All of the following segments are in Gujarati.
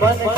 मन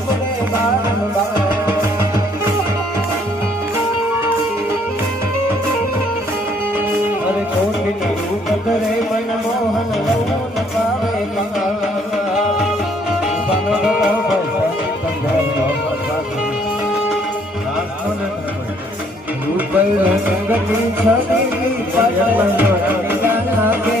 સંગતિ છડી પડ લાગે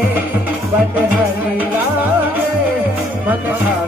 બટ また。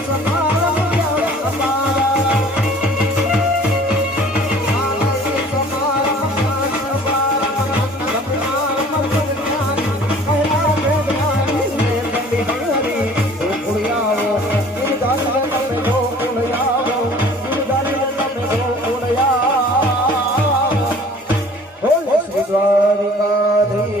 દ્વારકાધીશ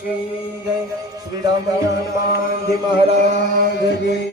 કી જય શ્રી રામ હનુમાનજી મહારાજ કી